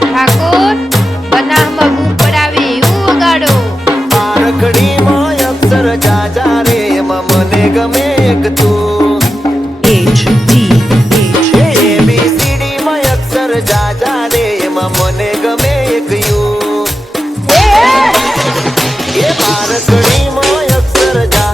ઠાકોર બનાસમાં બૂમ પડાવે એવું વગાડો. પારખડીમાં અક્ષર જાજા રે એમાં મને ગમે એક તું. H D H એ માં અક્ષર જાજા રે એમાં મને ગમે એક યુ. એ અક્ષર જાજા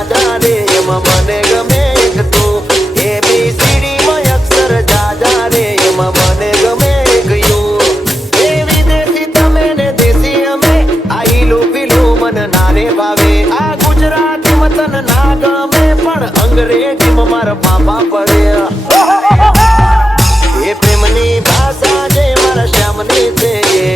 ભાવે. આ ગુજરાતી મતન ના ગમે પણ અંગ્રેજી મારા પાપા પડે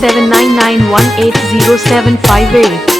Seven nine nine one eight zero seven five eight.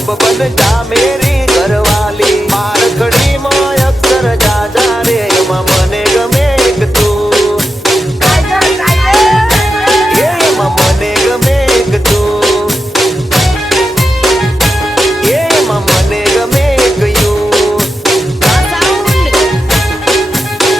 अब बन जा मेरी